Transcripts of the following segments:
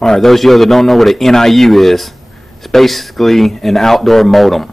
Alright, those of you that don't know what an NIU is, it's basically an outdoor modem.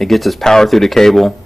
It gets its power through the cable.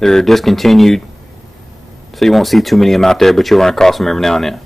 They're discontinued, so you won't see too many of them out there, but you'll run across them every now and then.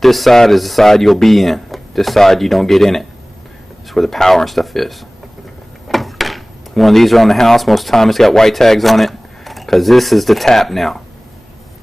This side is the side you'll be in. This side you don't get in it. It's where the power and stuff is. One of these are on the house. Most of the time it's got white tags on it because this is the tap now.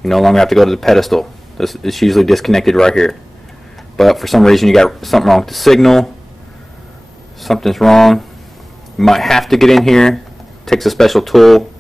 You no longer have to go to the pedestal. This, it's usually disconnected right here. But for some reason you got something wrong with the signal. Something's wrong. You might have to get in here. takes a special tool,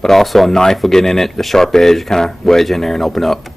but also a knife will get in it, the sharp edge, kind of wedge in there and open up.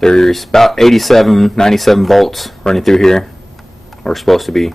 There's about 87, 97 volts running through here, or supposed to be.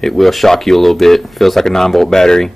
It will shock you a little bit. Feels like a 9 volt battery.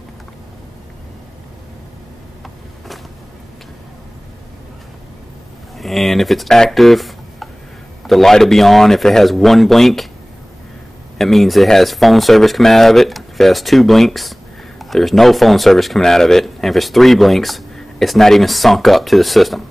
And if it's active, the light will be on. If it has one blink, it means it has phone service coming out of it. If it has two blinks, there's no phone service coming out of it. And if it's three blinks, it's not even sunk up to the system.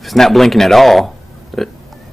If it's not blinking at all,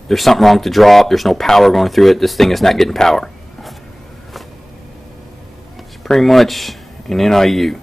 there's something wrong the drop. There's no power going through it. This thing is not getting power. It's pretty much an NIU.